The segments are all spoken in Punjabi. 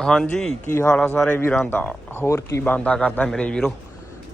ਹਾਂਜੀ, ਕੀ ਹਾਲ ਆ ਸਾਰੇ ਵੀਰਾਂ ਦਾ? ਹੋਰ ਕੀ ਬੰਦਾ ਕਰਦਾ ਮੇਰੇ ਵੀਰੋ?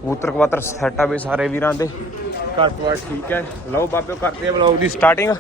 ਕਬੂਤਰ ਕਬੂਤਰ ਸੈਟ ਆ ਵੀ ਸਾਰੇ ਵੀਰਾਂ ਦੇ। ਘਰ ਪਰਿਵਾਰ ਠੀਕ ਹੈ। ਲਓ ਬਾਬਿਓ ਕਰਦੇ ਆ ਵਲੌਗ ਦੀ ਸਟਾਰਟਿੰਗ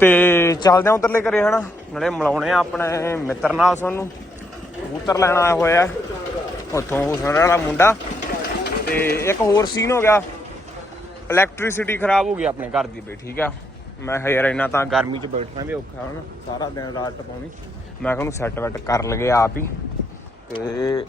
ਤੇ ਚੱਲਦੇ ਆ ਉਧਰਲੇ ਘਰੇ, ਹਨਾ? ਨਾਲੇ ਮਿਲਾਉਣੇ ਆ ਆਪਣੇ ਮਿੱਤਰ ਨਾਲ ਤੁਹਾਨੂੰ। ਕਬੂਤਰ ਲੈਣ ਆਇਆ ਹੋਇਆ ਉੱਥੋਂ ਹੁਸਨ ਵਾਲਾ ਮੁੰਡਾ। ਤੇ ਇੱਕ ਹੋਰ ਸੀਨ ਹੋ ਗਿਆ। ਇਲੈਕਟ੍ਰਿਸਿਟੀ ਖਰਾਬ ਹੋ ਗਈ ਆਪਣੇ ਘਰ ਦੀ ਬਈ, ਠੀਕ ਆ? ਮੈਂ ਕਿਹਾ ਯਾਰ ਇੰਨਾ ਤਾਂ ਗਰਮੀ 'ਚ ਬੈਠਣਾ ਵੀ ਔਖਾ, ਹਨਾ? ਸਾਰਾ ਦਿਨ ਰਾਤ ਟਪਾਉਣੀ ਮੈਂ ਕਿਹਾ ਉਹਨੂੰ ਸੈੱਟ ਵੈਟ ਕਰ ਲਗੇ ਆਪ ਹੀ। ਤੇ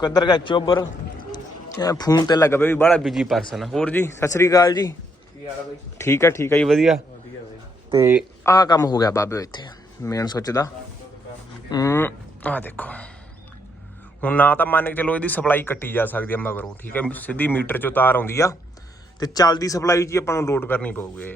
ਕਿੱਧਰ ਗਿਆ ਚੋਬਰ? ਫੋਨ ਤੇ ਲੱਗਾ ਪਿਆ ਵੀ ਬੜਾ ਬਿਜ਼ੀ ਪਰਸਨ ਹੋਰ ਜੀ ਸਤਿ ਸ੍ਰੀ ਅਕਾਲ ਜੀ। ਠੀਕ ਆ ਠੀਕ ਆ ਜੀ ਵਧੀਆ। ਤੇ ਆਹ ਕੰਮ ਹੋ ਗਿਆ ਬਾਬੇ ਇੱਥੇ ਮੇਨ ਸੁੱਚ ਦਾ। ਹਮ ਆਹ ਦੇਖੋ। ਹੁਣ ਨਾ ਤਾਂ ਮੰਨ ਕੇ ਚਲੋ ਇਹਦੀ ਸਪਲਾਈ ਕੱਟੀ ਜਾ ਸਕਦੀ ਹੈ ਮਗਰੋਂ ਠੀਕ ਹੈ ਸਿੱਧੀ ਮੀਟਰ ਚੋਂ ਤਾਰ ਆਉਂਦੀ ਆ। ਤੇ ਚੱਲਦੀ ਸਪਲਾਈ ਹੀ ਆਪਾਂ ਨੂੰ ਲੋਡ ਕਰਨੀ ਪਊਗੀ।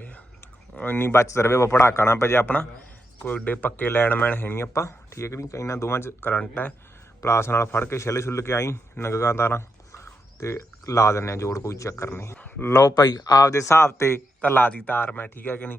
ਇੰਨੀ ਬਚਤ ਰਵੇ ਪੜਾਕਾ ਨਾ ਪਜੇ ਆਪਣਾ। ਕੋਈ ਡੇ ਪੱਕੇ ਲੈਂਡਮੈਨ ਹੈ ਨਹੀਂ ਆਪਾਂ, ਠੀਕ ਹੈ ਕਿ ਨਹੀਂ? ਇਹਨਾਂ ਦੋਵਾਂ 'ਚ ਕਰੰਟ ਹੈ। ਪਲਾਸ ਨਾਲ ਫੜ ਕੇ ਛਿੱਲ ਛੁੱਲ ਕੇ ਆਈ, ਨਗਾਂ ਤਾਰਾਂ, ਤੇ ਲਾ ਦਿੰਨੇ ਆ ਜੋੜ, ਕੋਈ ਚੱਕਰ ਨਹੀਂ। ਲਓ ਭਾਈ, ਆਪਦੇ ਹਿਸਾਬ ਤੇ ਤਾਂ ਲਾ ਦੀ ਤਾਰ ਮੈਂ, ਠੀਕ ਹੈ ਕਿ ਨਹੀਂ?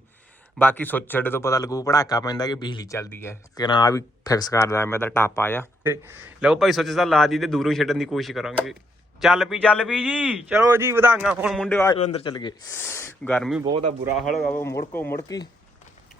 ਬਾਕੀ ਸੁੱਚ ਛੱਡੇ ਤੋਂ ਪਤਾ ਲੱਗੂ, ਪੜਾਕਾ ਪੈਂਦਾ ਕਿ ਬਿਜਲੀ ਚੱਲਦੀ ਹੈ। ਕਿ ਨਾ ਵੀ ਫਿਕਸ ਕਰਦਾ ਮੈਂ ਤਾਂ ਟਾਪ ਆ। ਜਾ ਤੇ ਲਓ ਭਾਈ ਸੁੱਚ ਤਾਂ ਲਾ ਦੀ ਤੇ ਦੂਰੋਂ ਛੱਡਣ ਦੀ ਕੋਸ਼ਿਸ਼ ਕਰਾਂਗੇ। ਚੱਲ ਪੀ ਚੱਲ ਪੀ ਜੀ, ਚਲੋ ਜੀ ਵਧਾਂਗਾ ਹੁਣ ਮੁੰਡੇ ਆਏ ਅੰਦਰ ਚੱਲ ਗਏ। ਗਰਮੀ ਬਹੁਤ ਆ, ਬੁਰਾ ਹਾਲ ਹੋਗਾ ਉਹ ਮੁੜਕੋ ਮੁੜਕੀ।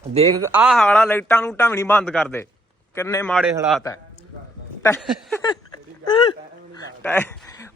ਦੇਖ ਆਹ ਹਾਲਾ ਲਾਈਟਾਂ ਨੂੰ ਵੀ ਨਹੀਂ ਬੰਦ ਕਰਦੇ। ਕਿੰਨੇ ਮਾੜੇ ਹਾਲਾਤ ਹੈ ਟੈ-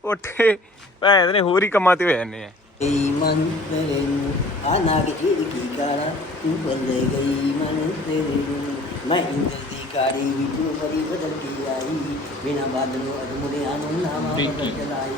ਉੱਠੇ ਭੈਣ ਨੇ ਹੋਰ ਹੀ ਕੰਮਾਂ ਤੇ ਹੋ ਜਾਂਦੇ ਆ ਗਈ ਮਨ ਤੇਰੇ ਨੂੰ ਆਨਾ ਕਿ ਚੀਜ਼ ਕੀ ਕਰਾਂ ਤੂੰ ਬੰਦੇ ਗਈ ਮਨ ਤੇਰੇ ਨੂੰ। ਮੈਂ ਇੰਦਰ ਦੀ ਕਾੜੀ ਵੀ ਤੂੰ ਬੜੀ ਬਦਲ ਕੇ ਆਈ ਬਿਨਾ ਬਾਦਲੋਂ ਅਜ ਮੁੜਿਆ ਨੂੰ ਨਾਮਾ ਬਦਲ ਚਲਾਈ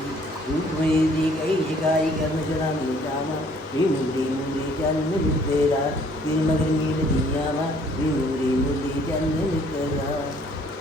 ਮੇਰੀ ਕਈ ਜਗਾਈ ਕਰਨ ਜਰਾ ਨੂੰ ਜਾਵਾ ਵੀ ਮੁੰਡੀ ਮੁੰਡੀ ਚੱਲ ਮੈਨੂੰ ਤੇਰਾ ਦਿਲ ਮਗਰ ਮੀਲ ਦੀਆਂ ਵਾ ਵੀ ਮੁੰਡੀ ਮੁੰਡੀ ਚੱਲ ਮੈਨੂੰ ਤੇਰਾ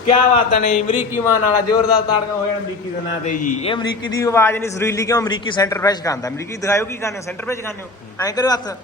ਕੀ ਬਾਤ ਨਹੀਂ ਅਮਰੀਕੀ ਮਾਨ ਵਾਲਾ ਜ਼ੋਰਦਾਰ ਤਾੜੀਆਂ ਹੋ ਜਾਣ ਅਮਰੀਕੀ ਦੇ ਨਾਂ ਤੇ ਜੀ। ਇਹ ਅਮਰੀਕੀ ਦੀ ਆਵਾਜ਼ ਨਹੀਂ ਸੁਰੀਲੀ ਕਿਉਂ? ਅਮਰੀਕੀ ਸੈਂਟਰ ਫਰੈਸ਼ ਗਾਉਂਦਾ। ਅਮਰੀਕੀ ਦਿਖਾਇਓ ਕੀ ਗਾਣੇ ਸੈਂਟਰ ਫਰੈਸ਼ ਗਾਣੇ ਐਂ ਕਰਿਓ ਹੱਥ।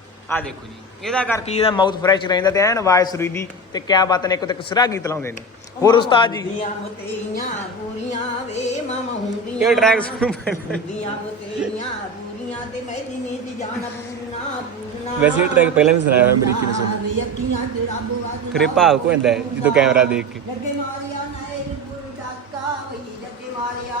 ਆ ਦੇਖੋ ਜੀ। ਇਹਦਾ ਕਰਕੇ ਇਹਦਾ ਮਾਊਥ ਫਰੈਸ਼ ਰਹਿੰਦਾ ਤੇ ਐਨ ਆਵਾਜ਼ ਸੁਰੀਲੀ ਤੇ ਕੀ ਬਾਤ ਨੇ ਇੱਕ ਤੇ ਸਿਰਾ ਗੀਤ ਲਾਉਂਦੇ ਨੇ। ਹੋਰ ਉਸਤਾਦ ਜੀ? ਹੁੰਦੀਆਂ ਮਤੇਈਆਂ ਪੂਰੀਆਂ ਵੇ ਮਾਮਾ ਹੁੰਦੀਆਂ ਇਹ ਟਰੈਕ ਸੁਣ ਪਹਿਲਾਂ। ਹੁੰਦੀਆਂ ਮਤੇਈਆਂ ਪੂਰੀਆਂ ਤੇ ਮੈਂ ਦਿਨੇ ਦੀ ਜਾਨ ਪੂਰਨਾ ਪੂਰਨਾ ਵੈਸੇ ਇਹ ਟਰੈਕ ਪਹਿਲਾਂ ਵੀ ਸੁਣਾਇਆ ਹੋਇਆ ਅਮਰੀਕੀ ਨੇ ਸੁਣ ਅੱਖੀਆਂ ਤੇ ਰੱਬ ਵਾਜ ਫਿਰ ਇਹ ਭਾਵ ਕੋ ਹੁੰਦਾ ਹੈ ਜਦੋਂ ਕੈਮਰਾ ਦੇਖ ਕੇ। ਲੱਗੇ ਮਾਰਿਆ ਨੈਰ ਪੁਰ ਜਾਕਾ ਵਈ ਲੱਗੇ ਮਾਰਿਆ।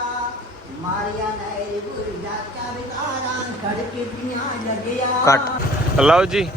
ਮਾਰਿਆ ਨੈਰ ਪੁਰ ਜਾਕਾ ਵਿਕਾਰਾਂ ਖੜਕੇ ਪੀਆਂ ਲੱਗਿਆ। ਕੱਟ। ਲਓ ਜੀ।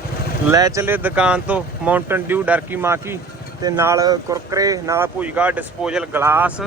ਲੈ ਚੱਲੇ ਦੁਕਾਨ ਤੋਂ ਮਾਊਂਟਨ ਡਿਊ ਡਰਕੀ ਮਾਕੀ ਤੇ ਨਾਲ ਕੁਰਕਰੇ ਨਾਲ ਭੁਜਗਾ ਡਿਸਪੋਜ਼ਲ ਗਲਾਸ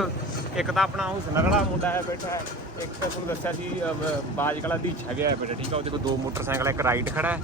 ਇੱਕ ਤਾਂ ਆਪਣਾ ਹੁਸਨ ਵਾਲਾ ਮੁੰਡਾ ਹੈ ਬੈਠਾ ਹੈ। ਇੱਕ ਤਾਂ ਤੁਹਾਨੂੰ ਦੱਸਿਆ ਸੀ ਅਹ, ਬਾਜ ਕਲਾ ਦੀ ਛਾ ਗਿਆ ਹੈ ਬੇਟਾ ਠੀਕ ਆ ਉਹਦੇ ਕੋਲ ਦੋ ਮੋਟਰਸਾਈਕਲ ਹੈ, ਇੱਕ ਰਾਈਟ ਖੜਾ ਹੈ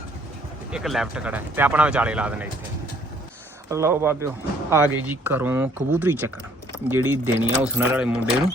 ਤੇ ਇੱਕ ਲੈਫਟ ਖੜਾ ਹੈ ਤੇ ਆਪਣਾ ਵਿਚਾਲੇ ਲਾ ਦੇਣਾ ਇੱਥੇ। ਲਓ ਬਾਬਿਓ ਆ ਗਏ ਜੀ ਘਰੋਂ ਕਬੂਤਰੀ ਚੱਕਣ ਜਿਹੜੀ ਦੇਣੀ ਆ ਉਸ ਹੁਸਨ ਵਾਲੇ ਮੁੰਡੇ ਨੂੰ।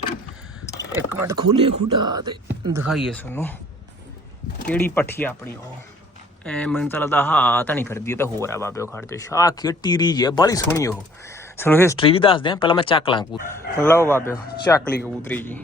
ਇੱਕ ਮਿੰਟ ਖੋਲੀਏ ਖੁੱਡਾ ਤੇ ਦਿਖਾਈਏ ਤੁਹਾਨੂੰ ਕਿਹੜੀ ਪੱਠੀ ਆ ਆਪਣੀ ਉਹ। ਐ ਮੈਨੂੰ ਤਾਂ ਲੱਗਦਾ, ਹਾਂ ਤਾਂ ਨਹੀਂ ਫਿਰਦੀ, ਇਹ ਤਾਂ ਹੋਰ ਆ ਬਾਬਿਓ ਖੜ ਤੇ ਸ਼ਾਹ ਕੀ ਟੀਰੀ ਜੀ ਬੜੀ ਸੋਹਣੀ ਉਹ। ਸਾਨੂੰ ਹਿਸਟਰੀ ਵੀ ਦੱਸਦੇ ਆ ਪਹਿਲਾਂ ਮੈਂ ਚੱਕ ਲਾਂ ਕਬੂਤਰ ਲਓ ਬਾਬਿਓ ਚੱਕ ਲਈ ਕਬੂਤਰੀ ਜੀ।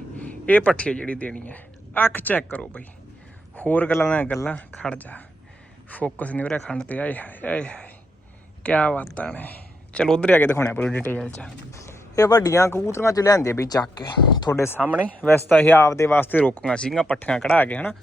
ਇਹ ਪੱਠੀ ਆ ਜਿਹੜੀ ਦੇਣੀ ਹੈ ਅੱਖ ਚੈੱਕ ਕਰੋ ਬਈ। ਹੋਰ ਗੱਲਾਂ ਨਾਲ ਗੱਲਾਂ, ਖੜ ਜਾ। ਫੋਕਸ ਨਹੀਂ ਹੋ ਰਿਹਾ, ਖੰਡ ਤੇ, ਆਏ ਹਾਏ ਆਏ ਹਾਏ। ਕੀ ਬਾਤਾਂ ਨੇ। ਚਲੋ ਉਧਰ ਆ ਕੇ ਦਿਖਾਉਣਾ ਪੂਰੀ ਡਿਟੇਲ ਚ। ਇਹ ਵੱਡੀਆਂ ਕਬੂਤਰੀਆਂ ਚ ਲਿਆਂਦੇ ਬਈ ਚੱਕ ਕੇ, ਤੁਹਾਡੇ ਸਾਹਮਣੇ। ਵੈਸੇ ਤਾਂ ਇਹ ਆਪਦੇ ਵਾਸਤੇ ਰੋਕੀਆਂ ਸੀਗੀਆਂ, ਪੱਠੀਆਂ ਕਢਾ ਕੇ, ਹਨਾ।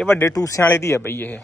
ਇਹ ਵੱਡੇ ਟੂਸਿਆਂ ਵਾਲੇ ਦੀ ਆ ਬਈ ਇਹ।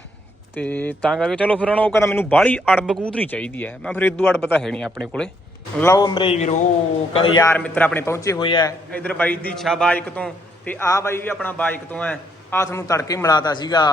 ਤੇ ਤਾਂ ਕਰਕੇ ਚਲੋ ਫਿਰ ਹੁਣ ਉਹ ਕਹਿੰਦਾ ਮੈਨੂੰ ਬਾਹਲੀ ਅੜਬ ਕਬੂਤਰੀ ਚਾਹੀਦੀ ਹੈ। ਮੈਂ ਫਿਰ ਇਦੋਂ ਅੜਬ ਤਾਂ ਹੈ ਨਹੀਂ ਆਪਣੇ ਕੋਲੇ। ਲਓ ਅਮਰੇ ਉਹ ਕਹਿੰਦੇ ਯਾਰ ਮਿੱਤਰ ਆਪਣੇ ਪਹੁੰਚੇ ਹੋਏ ਆ। ਇਧਰ ਬਾਈ ਦੀ ਇੱਛਾ ਬਾਈਕ ਤੋਂ ਤੇ ਆਹ ਬਾਈ ਵੀ ਆਪਣਾ ਬਾਈਕ ਤੋਂ ਹੈ। ਆ ਤੁਹਾਨੂੰ ਤੜਕੇ ਹੀ ਮਿਲਾਤਾ ਸੀਗਾ।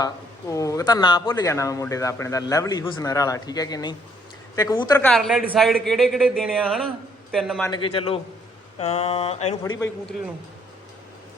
ਉਹ ਇਹ ਤਾਂ ਨਾਂ ਭੁੱਲ ਗਿਆ ਮੈਂ ਮੁੰਡੇ ਦਾ, ਆਪਣੇ ਦਾ ਲਵਲੀ ਹੁਸਨਰ ਵਾਲਾ ਠੀਕ ਹੈ ਕਿ ਨਹੀਂ? ਤੇ ਕਬੂਤਰ ਕਰ ਲਿਆ ਡਿਸਾਈਡ ਕਿਹੜੇ ਕਿਹੜੇ ਦੇਣੇ ਆ, ਹਨਾ? ਤਿੰਨ ਮੰਨ ਕੇ ਚੱਲੋ। ਇਹਨੂੰ ਫੜੀ ਬਾਈ ਕਬੂਤਰੀ ਨੂੰ।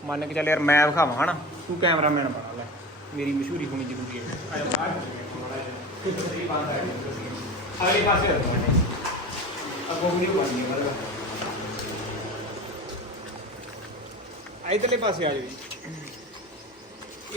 ਮੰਨ ਕੇ ਚੱਲ ਯਾਰ ਮੈਂ ਵਿਖਾਵਾਂ, ਹਨਾ? ਤੂੰ ਕੈਮਰਾਮੈਨ ਬਣਾ ਲੈ। ਮੇਰੀ ਮਸ਼ਹੂਰੀ ਹੋਣੀ ਜ਼ਰੂਰੀ ਹੈ। ਅਗਲੇ ਪਾਸੇ ਅੱਗੋਂ ਵੀਡੀਓ ਬਣਨੀ ਹੈ ਮਤਲਬ ਇਧਰਲੇ ਪਾਸੇ ਆ ਜਾਓ ਜੀ।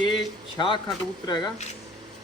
ਇਹ ਸ਼ਾਹ ਅੱਖਾਂ ਕਬੂਤਰ ਹੈਗਾ।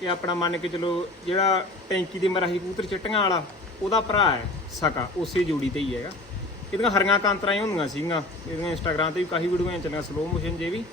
ਇਹ ਆਪਣਾ ਮੰਨ ਕੇ ਚਲੋ ਜਿਹੜਾ ਟੈਂਕੀ ਦੇ ਮਰਾਹੀ ਕਬੂਤਰ ਚਿੱਟੀਆਂ ਵਾਲਾ, ਉਹਦਾ ਭਰਾ ਹੈ ਸਕਾ। ਉਸੇ ਜੋੜੀ ਤੇ ਹੀ ਹੈਗਾ। ਇਹਦੀਆਂ ਹਰੀਆਂ ਕਾਂਤਰਾਂ ਹੀ ਹੁੰਦੀਆਂ ਸੀਗੀਆਂ। ਇਹਦੀਆਂ ਇੰਸਟਾਗ੍ਰਾਮ ਤੇ ਵੀ ਕਾਫੀ ਵੀਡੀਓਆਂ ਚੱਲੀਆਂ ਸਲੋ ਮੋਸ਼ਨ ਜੇ ਵੀ।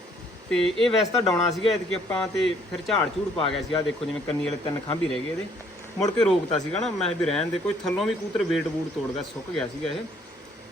ਤੇ ਇਹ ਵੈਸੇ ਤਾਂ ਡਾਉਣਾ ਸੀਗਾ ਐਤਕੀ ਆਪਾਂ ਤੇ ਫਿਰ ਝਾੜ ਝੂੜ ਪਾ ਗਿਆ ਸੀ ਆ ਦੇਖੋ ਜਿਵੇਂ ਕੰਨੀ ਵਾਲੇ ਤਿੰਨ ਖੰਭ ਹੀ ਰਹਿ ਗਏ ਇਹਦੇ। ਮੁੜ ਕੇ ਰੋਕਤਾ ਸੀਗਾ ਨਾ, ਮੈਂ ਵੀ ਰਹਿਣ ਦੇ ਕੋਈ ਥੱਲੋਂ ਵੀ ਕੂਤਰ ਵੇਟ ਬੂਟ ਤੋੜ ਗਿਆ, ਸੁੱਕ ਗਿਆ ਸੀਗਾ ਇਹ।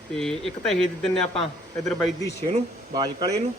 ਤੇ ਇੱਕ ਤਾਂ ਇਹ ਦੇ ਦਿੰਨੇ ਆਪਾਂ ਇਧਰ ਬਾਈ ਦੀ ਨੂੰ, ਬਾਜ ਕਾਲੇ ਨੂੰ।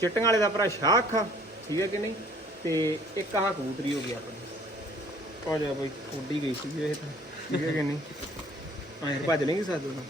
ਚਿੱਟੀਆਂ ਵਾਲੇ ਦਾ ਭਰਾ ਸ਼ਾਹ ਅੱਖਾਂ ਠੀਕ ਹੈ ਕਿ ਨਹੀਂ? ਤੇ ਇੱਕ ਆਹ ਕਬੂਤਰੀ ਹੋ ਗਈ ਆਪਣੀ। ਆ ਜਾ ਬਾਈ, ਉੱਡੀ ਗਈ ਸੀ ਇਹ ਤਾਂ, ਠੀਕ ਹੈ ਕਿ ਨਹੀਂ? ਐਂ ਭੱਜ ਨਹੀਂ ਸਕਦਾ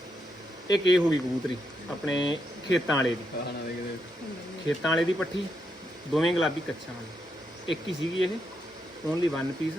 ਇਹ ਕੀ ਹੋ ਗਈ ਕਬੂਤਰੀ? ਆਪਣੇ ਖੇਤਾਂ ਵਾਲੇ ਦੀ। ਖੇਤਾਂ ਵਾਲੇ ਦੀ ਪੱਠੀ ਦੋਵੇਂ ਗੁਲਾਬੀ ਕੱਛਾਂ ਵਾਲੀ। ਇੱਕ ਹੀ ਸੀਗੀ ਇਹ ਓਨਲੀ ਵਨ ਪੀਸ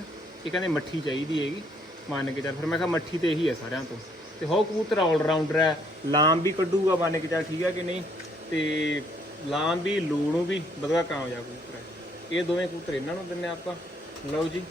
ਇਹ ਕਹਿੰਦੇ ਮੱਠੀ ਚਾਹੀਦੀ ਹੈਗੀ ਮੰਨ ਕੇ ਚੱਲ। ਫਿਰ ਮੈਂ ਕਿਹਾ ਮੱਠੀ ਤੇ ਇਹੀ ਹੈ ਸਾਰਿਆਂ ਤੋਂ। ਤੇ ਹੋ ਕਬੂਤਰ ਆਲ ਰਾਊਂਡਰ ਹੈ। ਲਾਮ ਵੀ ਕੱਢੂਗਾ ਮੰਨ ਕੇ ਚੱਲ ਠੀਕ ਹੈ ਕਿ ਨਹੀਂ? ਤੇ ਲਾਮ ਵੀ ਲੂਣੂ ਵੀ ਬਦਵਾ ਕਾਮਯਾਬ ਕਬੂਤਰ ਹੈ। ਇਹ ਦੋਵੇਂ ਕਬੂਤਰ ਇਹਨਾਂ ਨੂੰ ਦਿੰਨੇ ਆਪਾਂ। ਲਓ ਜੀ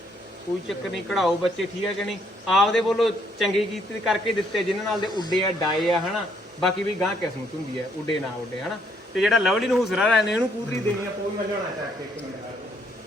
ਕੋਈ ਚੱਕਰ ਨਹੀਂ ਕਢਾਓ ਬੱਚੇ ਠੀਕ ਹੈ ਕਿ ਨਹੀਂ ਆਪਦੇ ਵੱਲੋਂ ਚੰਗੀ ਕੀਤੀ ਕਰਕੇ ਦਿੱਤੇ ਜਿਨ੍ਹਾਂ ਨਾਲ ਦੇ ਉੱਡੇ ਆ ਡਾਏ ਆ ਹਨਾ ਬਾਕੀ ਵੀ ਗਾਂ ਕਿਸਮਤ ਹੁੰਦੀ ਹੈ ਉੱਡੇ ਨਾ ਉੱਡੇ ਹਨਾ ਤੇ ਜਿਹੜਾ ਲਵਲੀ ਨੂੰ ਹੁਸਰਾ ਲੈਂਦੇ ਇਹਨੂੰ ਕੂਤਰੀ ਦੇਣੀ ਉਹ ਵੀ ਮੈਂ ਲਿਆਉਣਾ ਚੱਕ ਕੇ ਇੱਕ ਮਿੰਟ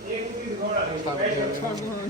ਇਹ ਕੂਤਰੀ ਦਿਖਾਉਣ ਵਾਲੀ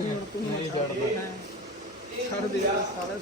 ਛੱਡ ਦੇ ਸਾਰਾ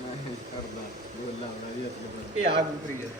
ਨਹੀਂ ਕਰਦਾ ਬੋਲਾਂ ਮੈਂ ਵੀ ਆਪਣੇ ਇਹ ਆ ਕੂਤਰੀ ਹੈ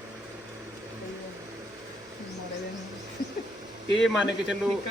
ਇਹ ਮੰਨ ਕੇ ਚੱਲੋ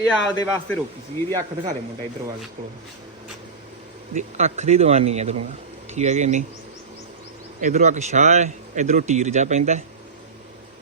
ਇਹ ਆਪਦੇ ਵਾਸਤੇ ਰੋਕੀ ਸੀ ਇਹਦੀ ਅੱਖ ਦਿਖਾ ਦੇ ਮੁੰਡਾ ਇਧਰ ਆ ਕੇ ਕੋਲ। ਦੀ ਅੱਖ ਦੀ ਦਵਾਨੀ ਹੈ ਇਧਰੋਂ। ਠੀਕ ਹੈ ਕਿ ਨਹੀਂ? ਇਧਰੋਂ ਅੱਖ ਸ਼ਾਹ ਹੈ ਇਧਰੋਂ ਟੀਰ ਜਾ ਪੈਂਦਾ।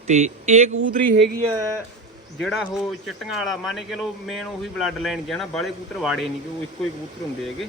ਤੇ ਇਹ ਕਬੂਤਰੀ ਹੈਗੀ ਆ ਜਿਹੜਾ ਉਹ ਚਿੱਟੀਆਂ ਵਾਲਾ ਮੰਨ ਕੇ ਲੋ ਮੇਨ ਉਹੀ ਬਲੱਡ ਲਾਈਨ ਜਾਣਾ ਬਾਲੇ ਕਬੂਤਰ ਵਾੜੇ ਨਹੀਂ ਕਿ ਉਹ ਇੱਕੋ ਹੀ ਕਬੂਤਰ ਹੁੰਦੇ ਹੈਗੇ।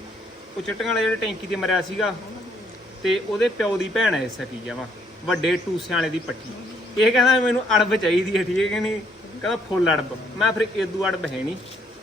ਉਹ ਚਿੱਟੀਆਂ ਵਾਲੇ ਜਿਹੜੇ ਟੈਂਕੀ ਤੇ ਮਰਿਆ ਸੀਗਾ ਤੇ ਉਹਦੇ ਪਿਓ ਦੀ ਭੈਣ ਹੈ ਸਕੀ ਜਾਵਾ ਵੱਡੇ ਟੂਸਿਆਂ ਵਾਲੇ ਦੀ ਪੱਠੀ ਇਹ ਕਹਿੰਦਾ ਮੈਨੂੰ ਅੜਬ ਚਾਹੀਦੀ ਹੈ ਠੀਕ ਹੈ ਕਿ ਨਹੀਂ? ਕਹਿੰਦਾ ਫੁੱਲ ਅੜਬ। ਮੈਂ ਫਿਰ ਏਦੂ ਅੜਬ ਹੈ ਨਹੀਂ।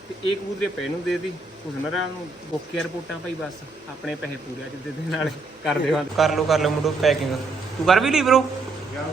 ਤੇ ਇਹ ਕਬੂਤਰੇ ਪੈ ਨੂੰ ਦੇ ਦੀ। ਹੁਸਨਰਾ ਨੂੰ ਬੁੱਕ ਰਿਪੋਰਟਾਂ ਭਾਈ ਬਸ। ਆਪਣੇ ਪੈਸੇ ਪੂਰੇ ਅੱਜ ਦੇ ਦੇ ਨਾਲੇ ਕਰ ਦਿਓ ਕਰ ਲਓ ਕਰ ਲਓ ਮੁੰਡੋ ਪੈਕਿੰਗ ਤੂੰ ਕਰ ਵੀ ਲਈ ਬ్రో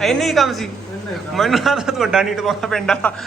ਇੰਨੇ ਹੀ ਕੰਮ ਸੀ। ਮੈਨੂੰ ਨਾ ਤਾਂ ਤੁਹਾਡਾ ਨਹੀਂ ਟਵਾਉਣਾ ਪੈਂਦਾ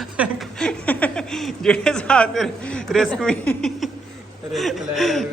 ਜਿਹੜੇ ਸਾਥ ਰਿਸਕ ਵੀ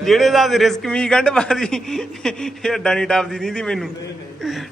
ਜਿਹੜੇ ਸਾਥ ਰਿਸਕ ਵੀ ਗੰਢ ਪਾਦੀ ਇਹ ਅੱਡਾ ਨਹੀਂ ਟੱਪਦੀ ਨਹੀਂ ਦੀ ਮੈਨੂੰ।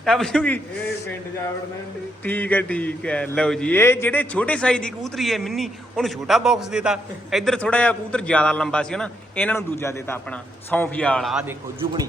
ਟੱਪ ਜੂਗੀ। ਇਹ ਪਿੰਡ ਜਾ ਵੜਨਾ ਠੀਕ ਹੈ ਠੀਕ ਹੈ। ਲਓ ਜੀ, ਇਹ ਜਿਹੜੇ ਛੋਟੇ ਸਾਈਜ਼ ਦੀ ਕਬੂਤਰੀ ਹੈ ਮਿੰਨੀ, ਉਹਨੂੰ ਛੋਟਾ ਬਾਕਸ ਦੇਤਾ। ਇੱਧਰ ਥੋੜਾ ਜਿਹਾ ਕਬੂਤਰ ਜ਼ਿਆਦਾ ਲੰਬਾ ਸੀ ਨਾ ਇਹਨਾਂ ਨੂੰ ਦੂਜਾ ਦੇਤਾ ਆਪਣਾ, ਸੌਂਫੀਆ ਵਾਲਾ ਆ ਦੇਖੋ, ਜੁਗਣੀ,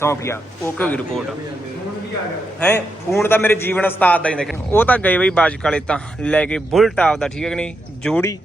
ਸੌਂਫੀਆ ਓਕੇ ਦੀ ਰਿਪੋਰਟ ਹੈ ਫੋਨ ਤਾਂ ਮੇਰੇ ਜੀਵਨ ਉਸਤਾਦ ਦਾ ਹੀ ਦੇਖਣ ਉਹ ਤਾਂ ਗਏ ਬਈ ਬਾਜਕ ਵਾਲੇ ਤਾਂ, ਲੈ ਕੇ ਬੁਲਟ ਆਪਦਾ ਠੀਕ ਹੈ ਕਿ ਨਹੀਂ? ਜੋੜੀ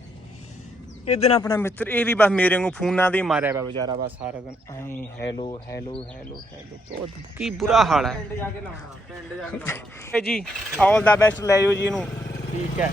ਇਹ ਦਿਨ ਆਪਣਾ ਮਿੱਤਰ ਇਹ ਵੀ ਬਸ ਮੇਰੇ ਨੂੰ ਫੋਨਾਂ ਦੇ ਮਾਰਿਆ ਪਿਆ ਵਿਚਾਰਾ ਬਸ ਸਾਰਾ ਦਿਨ। ਐਂ ਹੈਲੋ ਹੈਲੋ ਹੈਲੋ ਹੈਲੋ ਬਹੁਤ ਕੀ ਬੁਰਾ ਹਾਲ ਹੈ। ਪਿੰਡ ਜਾ ਕੇ ਲਾਉਣਾ ਪਿੰਡ ਜਾ ਕੇ ਲਾਉਣਾ। ਜੀ ਆਲ ਦਾ ਬੈਸਟ ਲੈ ਜਾਓ ਜੀ ਇਹਨੂੰ। ਠੀਕ ਹੈ।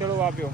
ਚਲੋ ਆਪਿਓ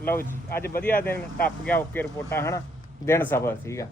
ਲਓ ਜੀ ਅੱਜ ਵਧੀਆ ਦਿਨ ਟੱਪ ਗਿਆ ਓਕੇ ਰਿਪੋਰਟਾਂ ਹਨਾ। ਦਿਨ ਸਫਲ ਸੀਗਾ।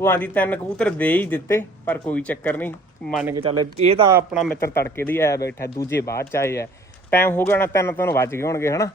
ਉਹ ਆਂਦੀ ਤਿੰਨ ਕਬੂਤਰ ਦੇ ਹੀ ਦਿੱਤੇ ਪਰ ਕੋਈ ਚੱਕਰ ਨਹੀਂ। ਮੰਨ ਕੇ ਚੱਲ ਇਹ ਤਾਂ ਆਪਣਾ ਮਿੱਤਰ ਤੜਕੇ ਦੀ ਆਇਆ ਬੈਠਾ ਦੂਜੇ ਬਾਅਦ ਚ ਆਏ ਆ। ਟਾਈਮ ਹੋ ਗਿਆ ਨਾ ਤਿੰਨ ਤੋਂ ਵੱਜ ਗਏ ਹੋਣਗੇ ਹਨਾ।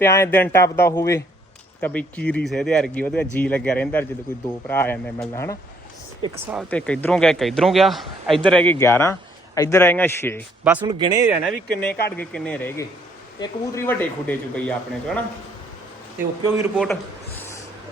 ਤੇ ਐਂ ਦਿਨ ਟੱਪਦਾ ਹੋਵੇ। ਤਾਂ ਬਈ ਕੀਰੀ ਸਹਦੇ ਵਰਗੀ, ਉਹਦੇ ਜੀ ਲੱਗਿਆ ਰਹਿੰਦਾ ਜਦੋਂ ਕੋਈ ਦੋ ਭਰਾ ਆ ਜਾਂਦੇ ਮਿਲਦਾ ਹਨਾ? ਇੱਕ ਸਾਲ ਤੇ ਇੱਕ ਇਧਰੋਂ ਗਿਆ, ਇੱਕ ਇਧਰੋਂ ਗਿਆ, ਇੱਧਰ ਰਹਿ ਗਏ 11 ਇੱਧਰ ਰਹਿ ਗਏ 6 ਬਸ ਹੁਣ ਗਿਣੇ ਰਹਿਣਾ ਵੀ ਕਿੰਨੇ ਘਟ ਗਏ, ਕਿੰਨੇ ਰਹਿ ਗਏ। ਇੱਕ ਕਬੂਤਰੀ ਵੱਡੇ ਖੁੱਡੇ ਚ ਪਈ ਆ ਆਪਣੇ ਤੋਂ ਹਨਾ? ਤੇ ਓਕੇ ਹੋਈ ਰਿਪੋਰਟ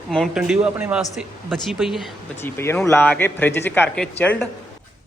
ਮਾਊਂਟਨ ਡਿਊ ਆਪਣੇ ਵਾਸਤੇ ਬਚੀ ਪਈ ਹੈ, ਬਚੀ ਪਈ ਹੈ। ਇਹਨੂੰ ਲਾ ਕੇ ਫ੍ਰਿਜ 'ਚ ਕਰਕੇ ਚਿਲਡ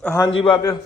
ਹਾਂਜੀ ਬਾਬਿਓ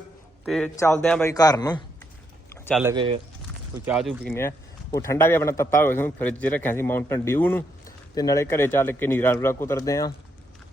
ਤੇ ਚੱਲਦੇ ਆਂ ਬਾਈ ਘਰ ਨੂੰ। ਚੱਲ ਕੇ ਕੋਈ ਚਾਹ ਚੂ ਪੀਨੇ ਆ ਉਹ ਠੰਡਾ ਵੀ ਆਪਣਾ ਤੱਤਾ ਹੋਇਆ ਸੀ ਫ੍ਰਿਜ 'ਚ ਰੱਖਿਆ ਸੀ ਮਾਊਂਟਨ ਡਿਊ ਨੂੰ। ਤੇ ਨਾਲੇ ਘਰੇ ਚੱਲ ਕੇ ਨੀਰਾ ਨੂਰਾ ਕੁਤਰਦੇ ਆ।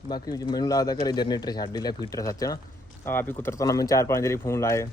ਬਾਕੀ ਮੈਨੂੰ ਲੱਗਦਾ ਘਰੇ ਜਨਰੇਟਰ ਛੱਡ ਹੀ ਲਿਆ ਫੀਟਰ ਸੱਚ ਨਾ ਆਪ ਹੀ ਕੁਤਰਤਾ ਨਾ ਮੈਂ ਚਾਰ ਪੰਜ ਵਾਰੀ ਫੋਨ ਲਾਏ।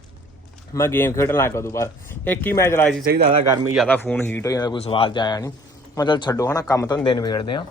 ਮੈਂ ਗੇਮ ਖੇਡਣ ਲੱਗਾ ਉਦੋਂ ਬਾਅਦ। ਇੱਕ ਹੀ ਮੈਚ ਲਾਇਆ ਸੀ, ਸਹੀ ਦੱਸਦਾ ਗਰਮੀ ਜ਼ਿਆਦਾ, ਫੋਨ ਹੀਟ ਹੋ ਜਾਂਦਾ, ਕੋਈ ਸਵਾਲ ਚ ਆਇਆ ਨਹੀਂ ਮੈਂ ਚੱਲ ਛੱਡੋ ਹਨਾ, ਕੰਮ ਧੰਦੇ ਨਿਬੇੜਦੇ ਆ।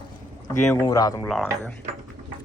ਗੇਮ ਗੂਮ ਰਾਤ ਨੂੰ ਲਾ ਲਾਂਗੇ।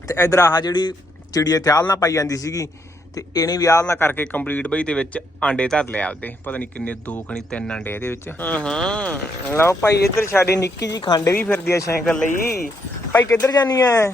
ਤੇ ਇਧਰ ਆਹ ਜਿਹੜੀ ਚਿੜੀ ਇੱਥੇ ਆਲ ਨਾ ਪਾਈ ਜਾਂਦੀ ਸੀਗੀ ਤੇ ਇਹਨੇ ਵੀ ਆਲ ਨਾ ਕਰਕੇ ਕੰਪਲੀਟ ਬਈ ਦੇ ਵਿੱਚ ਆਂਡੇ ਧਰ ਲਿਆ ਆਪਦੇ। ਪਤਾ ਨਹੀਂ ਕਿੰਨੇ ਦੋ ਖਣੀ ਤਿੰਨ ਆਂਡੇ ਇਹਦੇ ਵਿੱਚ। ਹਾਂ ਹਾਂ। ਲਓ ਭਾਈ ਇੱਧਰ ਸਾਡੀ ਨਿੱਕੀ ਜੀ ਖਾਂਡੇ ਵੀ ਫਿਰਦੀ ਆ ਸਾਈਕਲ ਲਈ। ਭਾਈ ਕਿੱਧਰ ਜਾਨੀ ਐ?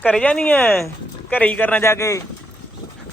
ਘਰੇ ਜਾਨੀ ਐ? ਘਰੇ ਹੀ ਕਰਨਾ ਜਾ ਕੇ।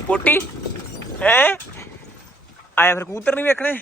ਪੋਟੀ? ਹੈ? ਆਇਆ ਫਿਰ ਕਬੂਤਰ ਨਹੀਂ ਵੇਖਣੇ?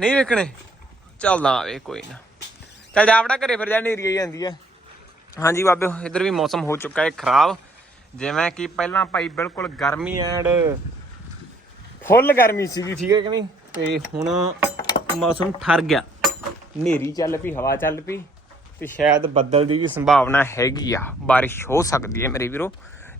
ਨਹੀਂ ਵੇਖਣੇ? ਚੱਲ ਨਾ ਆਵੇ ਕੋਈ ਨਾ। ਚੱਲ ਜਾ ਆਪਣਾ ਘਰੇ ਫਿਰ ਜਾ ਨੇਰੀ ਜਾਂਦੀ ਹੈ ਹਾਂਜੀ ਬਾਬਿਓ ਇੱਧਰ ਵੀ ਮੌਸਮ ਹੋ ਚੁੱਕਾ ਹੈ ਖਰਾਬ। ਜਿਵੇਂ ਕਿ ਪਹਿਲਾਂ ਭਾਈ ਬਿਲਕੁਲ ਗਰਮੀ ਐਂਡ ਫੁੱਲ ਗਰਮੀ ਸੀਗੀ, ਠੀਕ ਹੈ ਕਿ ਨਹੀਂ? ਤੇ ਹੁਣ ਮੌਸਮ ਠਰ ਗਿਆ। ਹਨੇਰੀ ਚੱਲ ਪਈ, ਹਵਾ ਚੱਲ ਪਈ ਤੇ ਸ਼ਾਇਦ ਬੱਦਲ ਦੀ ਵੀ ਸੰਭਾਵਨਾ ਹੈਗੀ ਆ। ਬਾਰਿਸ਼ ਹੋ ਸਕਦੀ ਹੈ ਮੇਰੇ ਵੀਰੋ।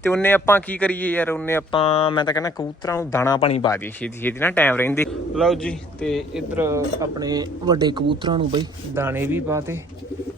ਤੇ ਉਹਨੇ ਆਪਾਂ ਕੀ ਕਰੀਏ ਯਾਰ, ਉਹਨੇ ਆਪਾਂ, ਮੈਂ ਤਾਂ ਕਹਿੰਦਾ ਕਬੂਤਰਾਂ ਨੂੰ ਦਾਣਾ ਪਾਣੀ ਪਾ ਦਈਏ, ਛੇਤੀ ਛੇਤੀ ਨਾ, ਟਾਈਮ ਰਹਿੰਦੇ। ਲਓ ਜੀ, ਤੇ ਇੱਧਰ ਆਪਣੇ ਵੱਡੇ ਕਬੂਤਰਾਂ ਨੂੰ ਬਈ ਦਾਣੇ ਵੀ ਪਾਤੇ,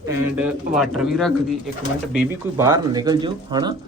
ਐਂਡ ਵਾਟਰ ਵੀ ਰੱਖ ਦੀ ਇੱਕ ਮਿੰਟ, ਬੇਬੀ ਕੋਈ ਬਾਹਰ ਨਾ ਨਿਕਲ ਜਾਓ, ਹਨਾ?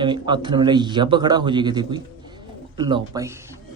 ਐਵੇਂ ਹੱਥ ਮੇਰੇ ਯੱਬ ਖੜਾ ਹੋ ਜੇ ਕਿਤੇ ਕੋਈ। ਲਓ ਭਾਈ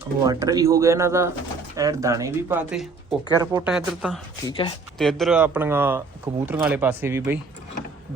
ਵਾਟਰ ਵੀ ਹੋ ਗਿਆ ਇਹਨਾਂ ਦਾ, ਐਂਡ ਦਾਣੇ ਵੀ ਪਾਤੇ ਓਕੇ ਰਿਪੋਰਟ ਹੈ ਇੱਧਰ ਤਾਂ, ਠੀਕ ਹੈ। ਤੇ ਇੱਧਰ ਆਪਣੀਆਂ ਕਬੂਤਰਾਂ ਵਾਲੇ ਪਾਸੇ ਵੀ ਬਈ,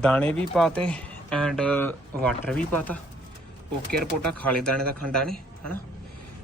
ਦਾਣੇ ਵੀ ਪਾਤੇ ਐਂਡ ਵਾਟਰ ਵੀ ਪਾਤਾ ਓਕੇ ਰਿਪੋਰਟਾਂ, ਖਾਲੇ ਦਾਣੇ ਦਾ ਖੰਡਾ ਨੇ, ਹਨਾ?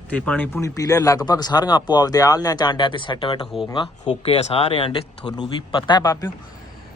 ਤੇ ਪਾਣੀ ਪੂਣੀ ਪੀ ਲਿਆ, ਲਗਭਗ ਸਾਰੀਆਂ ਆਪੋ ਆਪਦੇ ਆਲਿਆਂ ਚ ਆਂਡਿਆਂ ਤੇ ਸੈੱਟ ਵੈਟ ਹੋਊਗਾ। ਫੋਕੇ ਆ ਸਾਰੇ ਆਂਡੇ, ਤੁਹਾਨੂੰ ਵੀ ਪਤਾ ਹੈ ਬਾਬਿਓ।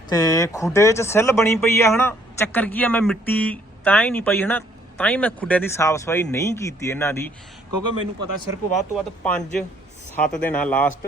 ਤੇ ਖੁੱਡੇ 'ਚ ਸਿੱਲ ਬਣੀ ਪਈ ਆ, ਹਨਾ? ਚੱਕਰ ਕੀ ਆ, ਮੈਂ ਮਿੱਟੀ ਤਾਂ ਹੀ ਨਹੀਂ ਪਈ ਹਨਾ, ਤਾਂ ਹੀ ਮੈਂ ਖੁੱਡਿਆਂ ਦੀ ਸਾਫ਼ ਸਫ਼ਾਈ ਨਹੀਂ ਕੀਤੀ ਇਹਨਾਂ ਦੀ, ਕਿਉਂਕਿ ਮੈਨੂੰ ਪਤਾ ਸਿਰਫ ਵੱਧ ਤੋਂ ਵੱਧ 5 7 ਦਿਨ ਆ ਲਾਸਟ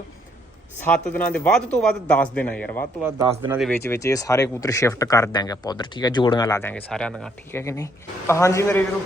7 ਦਿਨਾਂ ਦੇ ਵੱਧ ਤੋਂ ਵੱਧ 10 ਦਿਨ ਆ ਯਾਰ, ਵੱਧ ਤੋਂ ਵੱਧ 10 ਦਿਨਾਂ ਦੇ ਵਿੱਚ ਵਿੱਚ ਇਹ ਸਾਰੇ ਕੂਤਰ ਸ਼ਿਫਟ ਕਰ ਦਾਂਗੇ ਆਪਾਂ ਉਧਰ, ਠੀਕ ਹੈ? ਜੋੜੀਆਂ ਲਾ ਦਾਂਗੇ ਸਾਰਿਆਂ ਦੀਆਂ, ਠੀਕ ਹੈ ਕਿ ਨਹੀਂ? ਹਾਂਜੀ ਮੇਰੇ ਵੀਰੋ,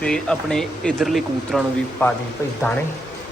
ਤੇ ਆਪਣੇ ਇਧਰਲੇ ਕੂਤਰਾਂ ਨੂੰ ਵੀ ਪਾ ਦੇ ਭਾਈ ਦਾਣੇ।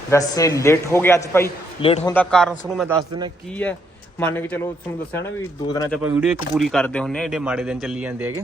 ਵੈਸੇ ਲੇਟ ਹੋ ਗਿਆ ਅੱਜ ਭਾਈ ਲੇਟ ਹੋਣ ਦਾ ਕਾਰਨ ਤੁਹਾਨੂੰ ਮੈਂ ਦੱਸ ਦਿੰਦਾ ਕੀ ਹੈ। ਮੰਨ ਕੇ ਚਲੋ, ਤੁਹਾਨੂੰ ਦੱਸਿਆ ਨਾ ਵੀ ਦੋ ਦਿਨਾਂ ਚ ਆਪਾਂ ਵੀਡੀਓ ਇੱਕ ਪੂਰੀ ਕਰਦੇ ਹੁੰਨੇ ਆ ਏਡੇ ਮਾੜੇ ਦਿਨ ਚੱਲੀ ਜਾਂਦੇ ਹੈਗੇ।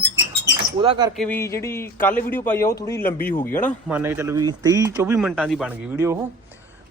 ਉਹਦਾ ਕਰਕੇ ਵੀ ਜਿਹੜੀ ਕੱਲ ਵੀਡੀਓ ਪਾਈ ਆ, ਉਹ ਥੋੜੀ ਲੰਬੀ ਹੋ ਗਈ ਹਨਾ ਮੰਨ ਕੇ ਚੱਲ ਵੀ 23 24 ਮਿੰਟਾਂ ਦੀ ਬਣ ਗਈ ਵੀਡੀਓ ਉਹ।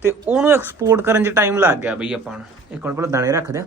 ਤੇ ਉਹਨੂੰ ਐਕਸਪੋਰਟ ਕਰਨ 'ਚ ਟਾਈਮ ਲੱਗ ਗਿਆ ਬਈ ਆਪਾਂ ਨੂੰ। ਇੱਕ ਮਿੰਟ ਪਹਿਲਾਂ ਦਾਣੇ ਰੱਖਦੇ ਆ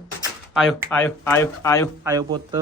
ਆਇਓ ਆਇਓ ਆਇਓ ਆਇਓ ਆਇਓ ਪੁੱਤ।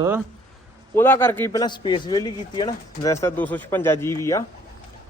ਉਹਦਾ ਕਰਕੇ ਹੀ ਪਹਿਲਾਂ ਸਪੇਸ ਵੇਲੀ ਕੀਤੀ ਹੈ ਨਾ। ਵੈਸੇ ਤਾਂ 256 ਜੀਬੀ ਆ।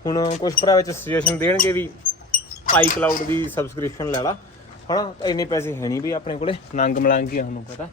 ਹੁਣ ਕੁਝ ਭਰਾ ਵਿੱਚ ਸੁਜੈਸ਼ਨ ਦੇਣਗੇ ਵੀ ਆਈ ਕਲਾਊਡ ਦੀ ਸਬਸਕ੍ਰਿਪਸ਼ਨ ਲੈ ਲਾ। ਹਨਾ, ਇੰਨੇ ਪੈਸੇ ਹੈ ਨਹੀਂ ਵੀ ਆਪਣੇ ਕੋਲੇ। ਨੰਗ ਮਲੰਗੀ ਆ, ਤੁਹਾਨੂੰ ਪਤਾ।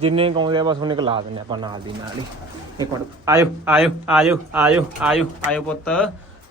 ਜਿੰਨੇ ਕਮਾਉਂਦੇ ਆ ਬਸ ਉਹਨੇ ਕੁ ਲਾ ਦਿੰਦੇ ਆਪਾਂ ਨਾਲ ਦੀ ਨਾਲ ਹੀ। ਇੱਕ ਮਿੰਟ, ਆਇਓ ਆਇਓ ਆਇਓ ਆਇਓ ਆਇਓ ਆਇਓ ਪੁੱਤ।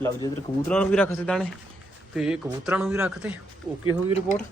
ਲਓ ਜੀ, ਇਧਰ ਕਬੂਤਰਾਂ ਨੂੰ ਵੀ ਰੱਖਦੇ ਦਾਣੇ ਤੇ ਕਬੂਤਰਾਂ ਨੂੰ ਵੀ ਰੱਖਤੇ ਓਕੇ ਹੋ ਗਈ ਰਿਪੋਰਟ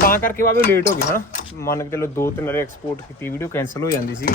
ਤਾਂ ਕਰਕੇ ਬਾਅਦ ਲੇਟ ਹੋ ਗਈ, ਹਨਾ? ਮੰਨ ਕੇ ਚਲੋ ਦੋ ਤਿੰਨ ਵਾਰ ਐਕਸਪੋਰਟ ਕੀਤੀ ਵੀਡੀਓ ਕੈਨਸਲ ਹੋ ਜਾਂਦੀ ਸੀ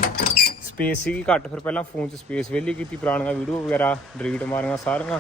ਸਪੇਸ ਸੀਗੀ ਘੱਟ, ਫਿਰ ਪਹਿਲਾਂ ਫੋਨ 'ਚ ਸਪੇਸ ਵਿਹਲੀ ਕੀਤੀ, ਪੁਰਾਣੀਆਂ ਵੀਡੀਓ ਵਗੈਰਾ ਡਿਲੀਟ ਮਾਰੀਆਂ ਸਾਰੀਆਂ।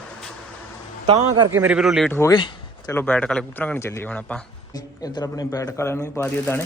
ਤਾਂ ਕਰਕੇ ਮੇਰੇ ਵੀਰੋ ਲੇਟ ਹੋ ਗਏ। ਚਲੋ ਬੈਠ ਵਾਲੇ ਕਬੂਤਰਾਂ ਕਣੀ ਚੱਲੀਏ ਹੁਣ ਆਪਾਂ। ਇੱਧਰ ਆਪਣੇ ਬੈਠ ਵਾਲਿਆਂ ਨੂੰ ਵੀ ਪਾ ਦਈਏ ਦਾਣੇ।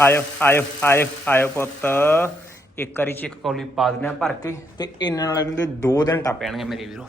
ਆਇਓ ਆਇਓ ਆਇਓ ਆਇਓ ਪੁੱਤ। ਇੱਕ ਵਾਰੀ ਚ ਇੱਕ ਕੌਲੀ ਪਾ ਦਿੰਦੇ ਆ ਭਰ ਕੇ ਤੇ ਇਹਨਾਂ ਨਾਲ ਇਹਨਾਂ ਦੇ 2 ਦਿਨ ਟੱਪ ਜਾਣਗੇ ਮੇਰੇ ਵੀਰੋ।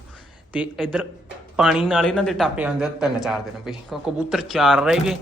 ਤੇ ਇੱਧਰ ਪਾਣੀ ਨਾਲ ਇਹਨਾਂ ਦੇ ਟੱਪ ਜਾਂਦੇ ਆ 3-4 ਦਿਨ ਬਈ। ਕਬੂਤਰ ਚਾਰ ਰਹਿ ਗਏ।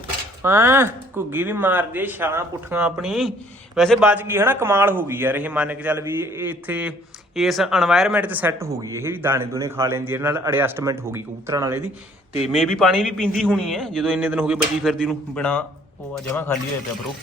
ਹਾਂ, ਘੁੱਗੀ ਵੀ ਮਾਰਦੇ ਛਾਲਾਂ ਪੁੱਠੀਆਂ ਆਪਣੀ। ਵੈਸੇ ਬਚ ਗਈ ਹਨਾ ਕਮਾਲ ਹੋ ਗਈ ਯਾਰ ਇਹ, ਮੰਨ ਕੇ ਚੱਲ ਵੀ ਇੱਥੇ ਇਸ এনवायरमेंट ਤੇ ਸੈੱਟ ਹੋ ਗਈ ਇਹ ਵੀ, ਦਾਣੇ ਦੂਨੇ ਖਾ ਲੈਂਦੀ ਇਹਦੇ ਨਾਲ ਅਡਜਸਟਮੈਂਟ ਹੋ ਗਈ ਕਬੂਤਰਾਂ ਨਾਲ ਇਹਦੀ। ਤੇ ਮੇਬੀ ਪਾਣੀ ਵੀ ਪੀਂਦੀ ਹੋਣੀ ਹੈ, ਜਦੋਂ ਇੰਨੇ ਦਿਨ ਹੋ ਗਏ ਬੱਜੀ ਫਿਰਦੀ ਨੂੰ, ਬਿਨਾ ਉਹ ਆ ਜਮਾ ਖਾਲੀ ਹੋਇਆ ਪਿਆ ਬਰੋ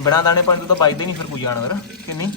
ਬਿਨਾ ਦਾਣੇ ਪਾਣੀ ਤੋਂ ਤਾਂ ਬਚਦੇ ਨਹੀਂ ਫਿਰ ਕੋਈ ਜਾਨਵਰ, ਕਿ ਨਹੀਂ?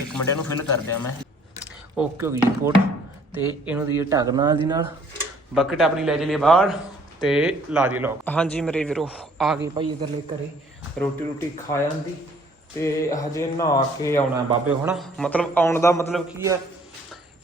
ਇੱਕ ਮਿੰਟ ਇਹਨੂੰ ਫਿਲ ਕਰ ਦਿਆਂ ਮੈਂ। ਓਕੇ ਹੋ ਗਈ ਰਿਪੋਰਟ ਤੇ ਇਹਨੂੰ ਦੀ ਢੱਕ ਨਾਲ ਦੀ ਨਾਲ ਬਕਟ ਆਪਣੀ ਲੈ ਚਲੀਏ ਬਾਹਰ, ਤੇ ਲਾ ਦੀ ਲੋ ਹਾਂਜੀ ਮੇਰੇ ਵੀਰੋ, ਆ ਗਏ ਭਾਈ ਇਧਰਲੇ ਘਰੇ, ਰੋਟੀ ਰੋਟੀ ਖਾ ਜਾਂਦੀ ਤੇ ਹਜੇ ਨਹਾ ਕੇ ਆਉਣਾ ਬਾਬੇ ਹਨਾ ਮਤਲਬ ਆਉਣ ਦਾ ਮਤਲਬ ਕੀ ਹੈ?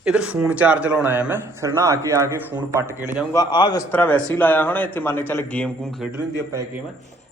ਇਧਰ ਫੋਨ ਚਾਰਜ ਲਾਉਣਾ ਆਇਆ ਮੈਂ, ਫਿਰ ਨਹਾ ਕੇ ਆ ਕੇ ਫੋਨ ਪੱਟ ਕੇ ਲੈ ਜਾਊਂਗਾ। ਆਹ ਬਿਸਤਰਾ ਵੈਸੇ ਹੀ ਲਾਇਆ ਹਨਾ ਇੱਥੇ ਮੰਨ ਕੇ ਚੱਲ ਗੇਮ ਗੂਮ ਖੇਡ ਰਹੀ ਹੁੰਦੀ ਆ, ਪੈ ਕੇ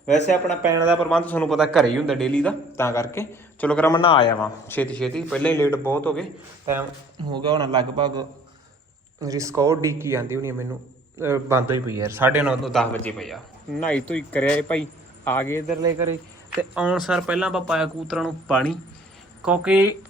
ਵੈਸੇ ਆਪਣਾ ਪੈਣ ਦਾ ਪ੍ਰਬੰਧ ਤੁਹਾਨੂੰ ਪਤਾ ਘਰੇ ਹੀ ਹੁੰਦਾ ਡੇਲੀ ਦਾ, ਤਾਂ ਕਰਕੇ। ਚਲੋ ਕਰਾਂ ਮੈਂ ਨਹਾ ਆਇਆ ਵਾਂ, ਛੇਤੀ ਛੇਤੀ, ਪਹਿਲਾਂ ਹੀ ਲੇਟ ਬਹੁਤ ਹੋ ਗਏ। ਟਾਈਮ ਹੋ ਗਿਆ ਹੁਣ ਲਗਭਗ, ਮੇਰੀ ਸਕੌਰ ਡੀ ਕੀ ਆਂਦੀ ਹੋਣੀ ਆ ਮੈਨੂੰ। ਬੰਦ ਹੋਈ ਪਈ ਯਾਰ 9:30 ਤੋਂ 10 ਵਜੇ ਪਈ ਆ। ਨਹਾਈ ਤੋਂ ਹੀ ਕਰਿਆ ਇਹ ਭਾਈ, ਆ ਗਏ ਇਧਰਲੇ ਘਰੇ। ਤੇ ਆਉਣ ਸਾਰ ਪਹਿਲਾਂ ਆਪਾਂ ਪਾਇਆ ਕੂਤਰਾਂ ਨੂੰ ਪਾਣੀ। ਕਿਉਂਕਿ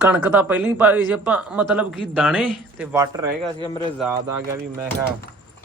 ਕਣਕ ਤਾਂ ਪਹਿਲਾਂ ਹੀ ਪਾਈ ਸੀ ਆਪਾਂ, ਮਤਲਬ ਕਿ ਦਾਣੇ ਤੇ ਵਾਟਰ ਰਹਿ ਗਿਆ ਸੀ ਮੇਰੇ ਯਾਦ ਆ ਗਿਆ ਵੀ ਮੈਂ ਕਿਹਾ,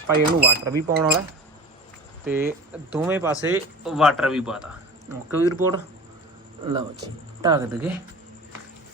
ਭਾਈ ਇਹਨੂੰ ਵਾਟਰ ਵੀ ਪਾਉਣ ਵਾਲਾ। ਤੇ ਦੋਵੇਂ ਪਾਸੇ ਵਾਟਰ ਵੀ ਪਾਤਾ। ਓਕੇ ਵੀ ਰਿਪੋਰਟ ਲਓ ਜੀ, ਢੱਕ ਦਗੇ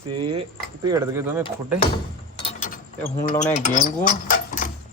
ਤੇ ਭੇੜ ਦਗੇ ਦੋਵੇਂ ਖੁੱਡੇ। ਤੇ ਹੁਣ ਲਾਉਣੇ ਆ ਗੇਮ ਗੂਮ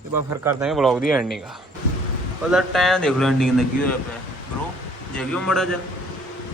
ਤੇ ਬਾ ਫਿਰ ਕਰ ਦਾਂਗੇ ਵਲੌਗ ਦੀ ਐਂਡਿੰਗ ਉਹਦਾ ਟਾਈਮ ਦੇਖ ਲਓ ਐਂਡਿੰਗ ਦਾ ਕੀ ਹੋਇਆ ਪਿਆ। ਬ్రో ਜਗਿਓ ਮੜਾ ਜਾ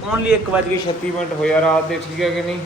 ਓਨਲੀ 1:36 ਮਿੰਟ ਹੋਇਆ ਰਾਤ ਦੇ ਠੀਕ ਹੈ ਕਿ ਨਹੀਂ?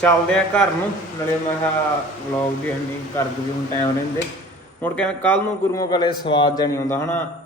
ਚੱਲਦੇ ਆ ਘਰ ਨੂੰ। ਨਾਲੇ ਮੈਂ ਕਿਹਾ ਵਲੌਗ ਦੀ ਐਂਡਿੰਗ ਕਰ ਦੂਗੀ ਹੁਣ ਟਾਈਮ ਰਹਿੰਦੇ। ਮੁੜ ਕੇ ਕੱਲ ਨੂੰ ਗੁਰੂਆਂ ਕਾਲੇ ਸਵਾਦ ਜਾਣੀ ਆਉਂਦਾ, ਹਨਾ?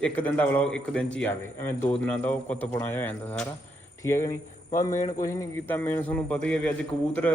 ਇੱਕ ਦਿਨ ਦਾ ਵਲੌਗ ਇੱਕ ਦਿਨ ਚ ਹੀ ਆਵੇ ਐਵੇਂ ਦੋ ਦਿਨਾਂ ਦਾ ਉਹ ਕੁੱਤ ਪੁਣਾ ਹੋ ਜਾਂਦਾ ਸਾਰਾ। ਠੀਕ ਹੈ ਕਿ ਨਹੀਂ? ਮੈਂ ਮੇਨ ਕੁਝ ਨਹੀਂ ਕੀਤਾ। ਮੇਨ ਤੁਹਾਨੂੰ ਪਤਾ ਹੀ ਹੈ ਵੀ ਅੱਜ ਕਬੂਤਰ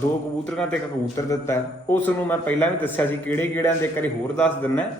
ਦੋ ਕਬੂਤਰਾਂ ਤੇ ਇੱਕ ਕਬੂਤਰ ਦਿੱਤਾ ਉਸ ਨੂੰ ਮੈਂ ਪਹਿਲਾਂ ਵੀ ਦੱਸਿਆ ਸੀ, ਕਿਹੜੇ ਕਿਹੜਿਆਂ ਦੇ ਇੱਕ ਵਾਰੀ ਹੋਰ ਦੱਸ ਦਿੰਨਾ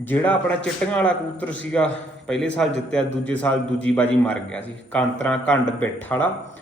ਜਿਹੜਾ ਆਪਣਾ ਚਿੱਟੀਆਂ ਵਾਲਾ ਕਬੂਤਰ ਸੀਗਾ, ਪਹਿਲੇ ਸਾਲ ਜਿੱਤਿਆ, ਦੂਜੇ ਸਾਲ ਦੂਜੀ ਬਾਜੀ ਮਰ ਗਿਆ ਸੀ। ਕਾਂਤਰਾ ਘੰਡ ਪਿੱਠ ਵਾਲਾ।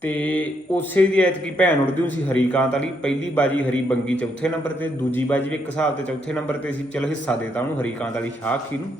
ਤੇ ਉਸੇ ਦੀ ਐਤਕੀ ਭੈਣ ਉੜਦੀ ਹੋਈ ਸੀ ਹਰੀਕਾਂਤ ਵਾਲੀ, ਪਹਿਲੀ ਬਾਜੀ ਹਰੀ ਬੰਗੀ ਚੌਥੇ ਨੰਬਰ ਤੇ, ਦੂਜੀ ਬਾਜੀ ਵੀ ਇੱਕ ਹਿਸਾਬ ਤੇ ਚੌਥੇ ਨੰਬਰ ਤੇ ਸੀ, ਚਲੋ ਹਿੱਸਾ ਦੇਤਾ ਉਹਨੂੰ ਹਰੀਕਾਂਤ ਵਾਲੀ ਸ਼ਾਖੀ ਨੂੰ।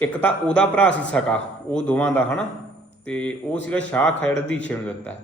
ਇੱਕ ਤਾਂ ਉਹਦਾ ਭਰਾ ਸੀ ਸਕਾ, ਉਹ ਦੋਵਾਂ ਦਾ, ਹਨਾ? ਤੇ ਉਹ ਸੀਗਾ ਸ਼ਾਹ ਸ਼ਾਖ ਜਿਹੜਾ ਦੀਛੇ ਨੂੰ ਦਿੱਤਾ।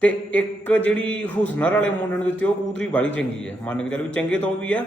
ਤੇ ਇੱਕ ਜਿਹੜੀ ਹੁਸਨਰ ਵਾਲੇ ਮੁੰਡੇ ਨੂੰ ਦਿੱਤੀ, ਉਹ ਕਬੂਤਰੀ ਬਾਲੀ ਚੰਗੀ ਹੈ ਮੰਨ ਕੇ ਚੱਲ ਵੀ ਚੰਗੇ ਤੋਂ ਉਹ ਵੀ ਆ।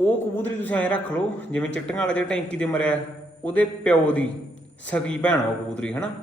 ਉਹ ਕਬੂਤਰੀ ਤੁਸੀਂ ਐਂ ਰੱਖ ਲਓ, ਜਿਵੇਂ ਚਿੱਟੀਆਂ ਵਾਲਾ ਜਿਹੜਾ ਟੈਂਕੀ ਤੇ ਮਰਿਆ, ਉਹਦੇ ਪਿਓ ਦੀ ਸਗੀ ਭੈਣ ਉਹ ਕਬੂਤਰੀ, ਹਨਾ?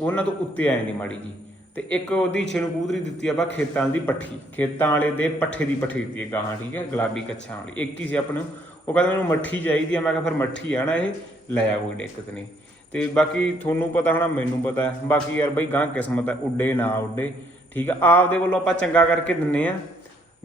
ਉਹਨਾਂ ਤੋਂ ਉੱਤੇ ਆਏ ਨਹੀਂ ਮਾੜੀ ਜੀ। ਤੇ ਇੱਕ ਉਹਦੀ ਛੇ ਨੂੰ ਕਬੂਤਰੀ ਦਿੱਤੀ ਆਪਾਂ ਖੇਤਾਂ ਦੀ ਪੱਠੀ, ਖੇਤਾਂ ਵਾਲੇ ਦੇ ਪੱਠੇ ਦੀ ਪੱਠੀ ਦਿੱਤੀ ਹੈ ਗਾਹਾਂ, ਠੀਕ ਹੈ, ਗੁਲਾਬੀ ਕੱਛਾਂ ਵਾਲੀ। ਇੱਕ ਹੀ ਸੀ ਆਪਣੇ। ਨੂੰ। ਉਹ ਕਹਿੰਦਾ ਮੈਨੂੰ ਮੱਠੀ ਚਾਹੀਦੀ ਆ ਮੈਂ ਕਿਹਾ ਫਿਰ ਮੱਠੀ ਆ ਨਾ ਇਹ, ਲੈ ਆ ਕੋਈ ਦਿੱਕਤ ਨਹੀਂ। ਤੇ ਬਾਕੀ ਤੁਹਾਨੂੰ ਪਤਾ ਹੋਣਾ, ਮੈਨੂੰ ਪਤਾ ਬਾਕੀ ਯਾਰ ਬਈ ਗਾਂ ਕਿਸਮਤ ਹੈ, ਉੱਡੇ ਨਾ ਉੱਡੇ, ਠੀਕ ਆ ਆਪਦੇ ਵੱਲੋਂ ਆਪਾਂ ਚੰਗਾ ਕਰਕੇ ਦਿੰਨੇ ਆ।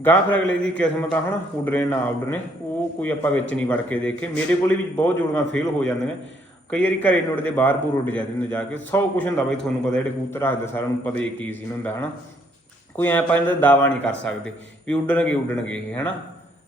ਗਾਂ ਫਿਰ ਅਗਲੇ ਦੀ ਕਿਸਮਤ ਆ ਹੁਣ ਉੱਡਰੇ ਨਾ ਉੱਡਨੇ, ਉਹ ਕੋਈ ਆਪਾਂ ਵਿੱਚ ਨਹੀਂ ਵੜ ਕੇ ਦੇਖੇ। ਮੇਰੇ ਕੋਲੇ ਵੀ ਬਹੁਤ ਜੋੜੀਆਂ ਫੇਲ ਹੋ ਜਾਂਦੀਆਂ। ਕਈ ਵਾਰੀ ਘਰੇ ਨੂੰ ਉੱਡਦੇ ਬਾਹਰ ਬੂਰ ਉੱਡ ਜਾਂਦੇ ਹੁੰਦੇ ਜਾ ਕੇ ਸੌ ਕੁਛ ਹੁੰਦਾ ਬਈ ਤੁਹਾਨੂੰ ਪਤਾ ਜਿਹੜੇ ਕਬੂਤਰ ਰੱਖਦੇ ਸਾਰਿਆਂ ਨੂੰ ਪਤਾ ਹੀ ਕੀ ਸੀ ਹੁੰਦਾ ਹਨਾ? ਕੋਈ ਐ ਆਪਾਂ ਇਹਨਾਂ ਦਾ ਦਾਵਾ ਨਹੀਂ ਕਰ ਸਕਦੇ ਵੀ ਉੱਡਣਗੇ ਉੱਡਣਗੇ ਇਹ ਹਨਾ?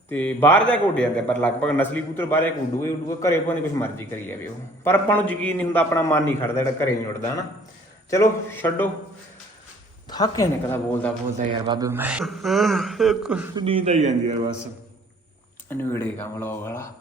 ਤੇ ਬਾਹਰ ਜਾ ਕੇ ਉੱਡ ਜਾਂਦੇ ਪਰ ਲਗਭਗ ਨਸਲੀ ਕਬੂਤਰ ਬਾਹਰ ਜਾ ਕੇ ਉੱਡੂਗੇ ਹੀ ਉੱਡੂਗਾ ਘਰੇ ਭਾਵੇਂ ਕੁਝ ਮਰਜ਼ੀ ਕਰੀ ਜਾਵੇ ਉਹ। ਪਰ ਆਪਾਂ ਨੂੰ ਯਕੀਨ ਨਹੀਂ ਹੁੰਦਾ ਆਪਣਾ ਮਨ ਨਹੀਂ ਖੜਦਾ ਜਿਹੜਾ ਘਰੇ ਨਹੀਂ ਉੱਡਦਾ ਹਨਾ? ਚਲੋ ਛੱਡੋ। ਥੱਕਿਆ ਨਿਕਲਾ ਬੋਲਦਾ ਬੋਲਦਾ ਯਾਰ ਬਾਬੇ ਮੈਂ। ਕੁਝ ਨੀਂਦ ਆਈ ਜਾਂਦੀ ਯਾਰ ਬਸ। ਨਵੇੜੇ ਕੰਮ ਲੋਗ ਵਾਲਾ।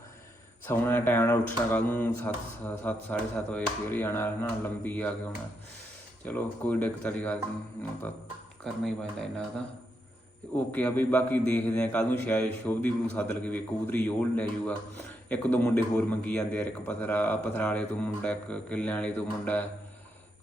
ਸੌਣਾ ਟਾਈਮ ਨਾਲ ਉੱਠਣਾ ਕੱਲ ਨੂੰ 7 7 7:30 ਵਜੇ ਫਿਰ ਜਾਣਾ ਹੈ ਨਾ, ਲੰਬੀ ਆ ਕੇ ਹੋਣਾ। ਚਲੋ, ਕੋਈ ਦਿੱਕਤ ਵਾਲੀ ਗੱਲ ਨਹੀਂ ਤਾਂ ਕਰਨਾ ਹੀ ਪੈਂਦਾ ਇਹਨਾਂ ਦਾ ਓਕੇ ਆ ਵੀ ਬਾਕੀ ਦੇਖਦੇ ਆ ਕੱਲ ਨੂੰ ਸ਼ਾਇਦ ਸ਼ੋਭਦੀਪ ਨੂੰ ਸੱਦ ਲਗੇ ਵੀ ਕਬੂਤਰੀ ਉਹ ਲੈ ਜਾਊਗਾ। ਇੱਕ ਦੋ ਮੁੰਡੇ ਹੋਰ ਮੰਗੀ ਜਾਂਦੇ ਯਾਰ ਇੱਕ ਪਥਰਾ ਪਥਰਾ ਵਾਲੇ ਤੋਂ ਮੁੰਡਾ, ਇੱਕ ਕਿੱਲਿਆਂ ਵਾਲੇ ਤੋਂ ਮੁੰਡਾ।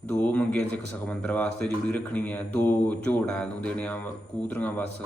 ਦੋ ਮੰਗੀਆਂ ਚ ਇੱਕ ਸੁਖਮੰਦਰ ਵਾਸਤੇ ਜੁੜੀ ਰੱਖਣੀ ਹੈ, ਦੋ ਝੋੜਾ ਨੂੰ ਦੇਣੇ ਆ, ਕਬੂਤਰੀਆਂ ਬਸ।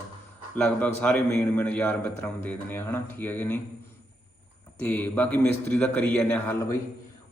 ਲਗਭਗ ਸਾਰੇ ਮੇਨ ਮੇਨ ਯਾਰ ਮਿੱਤਰਾਂ ਨੂੰ ਦੇ ਦੇਣੇ ਆ, ਹਨਾ? ਠੀਕ ਹੈ ਕਿ ਨਹੀਂ? ਤੇ ਬਾਕੀ ਮਿਸਤਰੀ ਦਾ ਕਰੀ ਜਾਂਦੇ ਆ ਹੱਲ ਬਈ।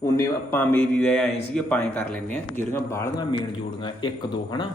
ਉਹਨੇ ਆਪਾਂ ਮੇਰੀ ਰਹਿ ਆਏ ਸੀ ਆਪਾਂ ਐਂ ਕਰ ਲੈਂਦੇ ਆ, ਜਿਹੜੀਆਂ ਬਾਹਲੀਆਂ ਮੇਨ ਜੋੜੀਆਂ, ਇੱਕ ਦੋ, ਹਨਾ।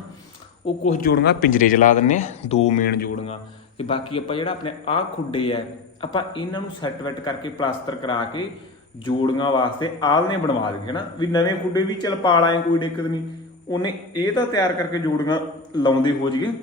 ਉਹ ਕੁਝ ਜੋੜੀਆਂ ਪਿੰਜਰੇ 'ਚ ਲਾ ਦਿੰਨੇ ਆ, ਦੋ ਮੇਨ ਜੋੜੀਆਂ। ਤੇ ਬਾਕੀ ਆਪਾਂ ਜਿਹੜਾ ਆਪਣੇ ਆਹ ਖੁੱਡੇ ਆ, ਆਪਾਂ ਇਹਨਾਂ ਨੂੰ ਸੈੱਟ ਵੈਟ ਕਰਕੇ ਪਲਾਸਟਰ ਕਰਾ ਕੇ ਜੋੜੀਆਂ ਵਾਸਤੇ ਆਲਨੇ ਬਣਵਾ ਦੇਗੇ ਨਾ ਵੀ ਨਵੇਂ ਖੁੱਡੇ ਵੀ ਚਲ ਪਾ ਲਾਏ ਕੋਈ ਦਿੱਕਤ ਨਹੀਂ। ਉਹਨੇ ਇਹ ਤਾਂ ਤਿਆਰ ਕਰਕੇ ਜੋੜੀਆਂ ਲਾਉਂਦੇ ਹੋ ਜੀਏ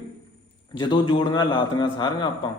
ਜਦੋਂ ਜੋੜੀਆਂ ਲਾਤੀਆਂ ਸਾਰੀਆਂ ਆਪਾਂ,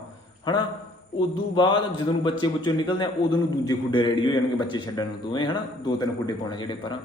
ਹਨਾ ਉਦੋਂ ਬਾਅਦ ਜਦੋਂ ਬੱਚੇ ਬੱਚੇ ਨਿਕਲਦੇ ਆ, ਉਦੋਂ ਨੂੰ ਦੂਜੇ ਖੁੱਡੇ ਰੈਡੀ ਹੋ ਜਾਣਗੇ ਬੱਚੇ ਛੱਡਣ ਨੂੰ ਦੋਵੇਂ, ਹਨਾ? ਦੋ ਤਿੰਨ ਖੁੱਡੇ ਪਾਉਣੇ ਜਿਹੜੇ ਪਰਾਂ।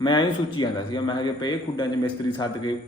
ਮੈਂ ਐਂ ਸੋਚੀ ਜਾਂਦਾ ਸੀਗਾ, ਮੈਂ ਕਿਹਾ ਪਏ ਖੁੱਡਾਂ 'ਚ ਮਿਸਤਰੀ ਸੱਦ ਕੇ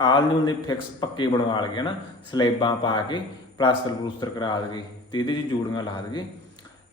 ਆਲ ਨੂੰ ਉਹਨੇ ਫਿਕਸ ਪੱਕੇ ਬਣਵਾ ਲਗੇ, ਹਨਾ? ਸਲੇਬਾਂ ਪਾ ਕੇ, ਪਲਾਸਟਰ ਪਲੂਸਟਰ ਕਰਾ ਦਗੇ ਤੇ ਇਹਦੇ 'ਚ ਜੋੜੀਆਂ ਲਾ ਦਗੇ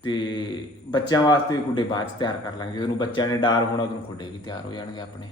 ਤੇ ਬੱਚਿਆਂ ਵਾਸਤੇ ਖੁੱਡੇ ਬਾਅਦ 'ਚ ਤਿਆਰ ਕਰ ਲਾਂਗੇ। ਜਦੋਂ ਬੱਚਿਆਂ ਨੇ ਡਾਰ ਹੋਣਾ, ਉਦੋਂ ਖੁੱਡੇ ਵੀ ਤਿਆਰ ਹੋ ਜਾਣਗੇ ਆਪਣੇ।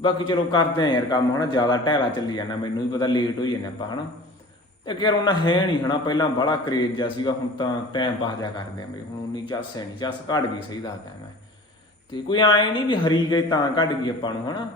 ਬਾਕੀ ਚਲੋ ਕਰਦੇ ਆ ਯਾਰ ਕੰਮ, ਹਨਾ? ਜ਼ਿਆਦਾ ਢਹਿਲਾ ਚੱਲੀ ਜਾਂਦਾ, ਮੈਨੂੰ ਵੀ ਪਤਾ ਲੇਟ ਹੋਈ ਜਾਂਦੇ ਆਪਾਂ, ਹਨਾ? ਤੇ ਯਾਰ ਉਹਨਾਂ ਹੈ ਨਹੀਂ ਹਨਾ ਪਹਿਲਾਂ ਬੜਾ ਕਰੇਜ ਜਿਹਾ ਸੀਗਾ ਹੁਣ ਤਾਂ ਟਾਈਮ ਪਾਸ ਜਾ ਕਰਦੇ ਆ ਬਈ ਹੁਣ ਉਨੀ ਚੱਸ ਹੈ ਨਹੀਂ ਚੱਸ ਘਟ ਗਈ ਸਹੀ ਦੱਸਦਾ ਮੈਂ। ਤੇ ਕੋਈ ਆਏ ਨਹੀਂ ਵੀ ਹਰੀ ਗਏ ਤਾਂ ਘਟ ਗਈ ਆਪਾਂ ਨੂੰ ਹਨਾ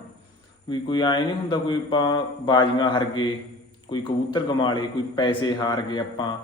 ਵੀ ਕੋਈ ਆਏ ਨਹੀਂ ਹੁੰਦਾ ਕੋਈ ਆਪਾਂ ਬਾਜ਼ੀਆਂ ਹਰ ਗਏ ਕੋਈ ਕਬੂਤਰ ਗਮਾ ਲਏ ਕੋਈ ਪੈਸੇ ਹਾਰ ਗਏ ਆਪਾਂ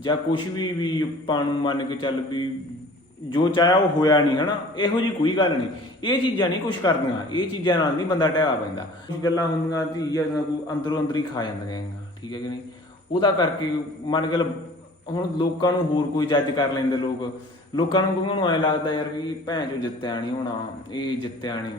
ਜਾਂ ਕੁਝ ਵੀ ਵੀ ਆਪਾਂ ਨੂੰ ਮੰਨ ਕੇ ਚੱਲ ਵੀ ਜੋ ਚਾਹਿਆ ਉਹ ਹੋਇਆ ਨਹੀਂ ਹਨਾ ਇਹੋ ਜੀ ਕੋਈ ਗੱਲ ਨਹੀਂ। ਇਹ ਚੀਜ਼ਾਂ ਨਹੀਂ ਕੁਝ ਕਰਦੀਆਂ ਇਹ ਚੀਜ਼ਾਂ ਨਾਲ ਨਹੀਂ ਬੰਦਾ ਟਹਿਲਾ ਪੈਂਦਾ। ਇਹ ਗੱਲਾਂ ਹੁੰਦੀਆਂ ਧੀਆ ਜਾਂ ਕੋਈ ਅੰਦਰੋਂ ਅੰਦਰ ਹੀ ਖਾ ਜਾਂਦੀਆਂ ਹੈਗੀਆਂ, ਠੀਕ ਹੈ ਕਿ ਨਹੀਂ? ਉਹਦਾ ਕਰਕੇ ਮੰਨ ਕੇ ਲਓ, ਹੁਣ ਲੋਕਾਂ ਨੂੰ ਹੋਰ ਕੋਈ ਜੱਜ ਕਰ ਲੈਂਦੇ ਲੋਕ। ਲੋਕਾਂ ਨੂੰ ਕੋਈ ਨੂੰ ਐ ਲੱਗਦਾ ਯਾਰ ਵੀ ਭੈਣ ਚੋ ਜਿੱਤਿਆ ਨਹੀਂ ਹੋਣਾ ਇਹ ਜਿੱਤਿਆ ਨਹੀਂ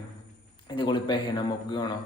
ਇਹਦੇ ਕੋਲੇ ਪੈਸੇ ਨਾ ਮੁੱਕ ਗਏ ਹੋਣਾ।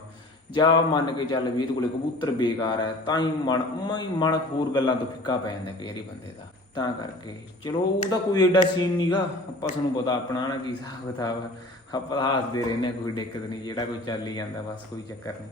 ਜਾਂ ਮੰਨ ਕੇ ਚੱਲ ਵੀ ਇਹਦੇ ਕੋਲੇ ਕਬੂਤਰ ਬੇਕਾਰ ਹੈ ਤਾਂ ਹੀ ਮਨ ਮੈਂ ਮਨ ਹੋਰ ਗੱਲਾਂ ਤੋਂ ਫਿੱਕਾ ਪੈ ਜਾਂਦਾ ਕਈ ਵਾਰੀ ਬੰਦੇ ਦਾ। ਤਾਂ ਕਰਕੇ ਚਲੋ ਉਹਦਾ ਕੋਈ ਐਡਾ ਸੀਨ ਨਹੀਂਗਾ ਆਪਾਂ ਸਾਨੂੰ ਪਤਾ ਆਪਣਾ ਨਾ ਕੀ ਹਿਸਾਬ ਕਿਤਾਬ ਆ। ਆਪਾਂ ਹੱਸਦੇ ਰਹਿੰਦੇ ਹਾਂ, ਕੋਈ ਦਿੱਕਤ ਨਹੀਂ ਜਿਹੜਾ ਕੋਈ ਚੱਲ ਹੀ ਜਾਂਦਾ ਬਸ ਕੋਈ ਚੱਕਰ ਨਹੀਂ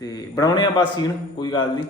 ਤੇ ਬਣਾਉਣੇ ਆ ਬਸ ਸੀਨ ਕੋਈ ਗੱਲ ਨਹੀਂ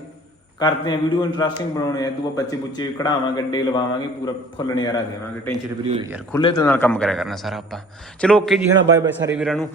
ਕਰਦੇ ਆ ਵੀਡੀਓ ਇੰਟਰਸਟਿੰਗ ਬਣਾਉਣੇ ਆ। ਦੂਆ ਬੱਚੇ ਬੁੱਚੇ ਕਢਾਵਾਂਗੇ ਗੱਡੇ ਲਵਾਵਾਂਗੇ, ਪੂਰਾ ਫੁੱਲ ਨਜ਼ਾਰਾ ਦੇਵਾਂਗੇ। ਟੈਨਸ਼ਨ ਫਰੀ ਹੋ ਯਾਰ। ਖੁੱਲੇ ਤੋਂ ਨਾਲ ਕੰਮ ਕਰਿਆ ਕਰਨਾ ਸਾਰਾ ਆਪਾਂ। ਚਲੋ ਓਕੇ ਜੀ, ਹਣਾ ਬਾਏ ਬਾਏ ਸਾਰੇ ਵੀਰਾਂ ਨੂੰ।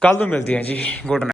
ਕੱਲ ਨੂੰ ਮਿਲਦੇ ਆ ਜੀ। ਗੁੱਡ